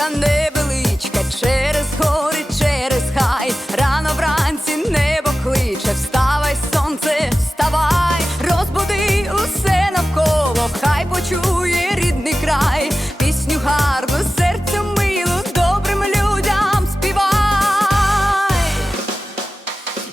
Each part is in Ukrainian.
Доріжка невеличка, через гори, через хай. Рано вранці небо кличе, вставай, сонце, вставай, розбуди усе навколо, хай почує рідний край, пісню гарну, серцю милу, добрим людям співай.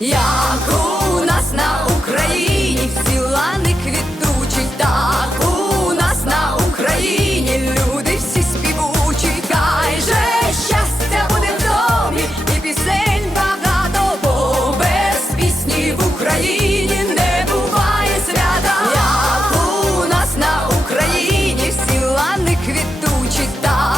Я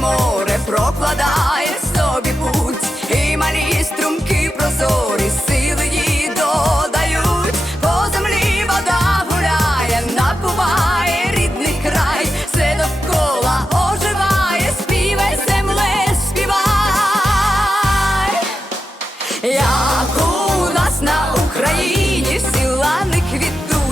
море, прокладає собі путь, і малі струмки прозорі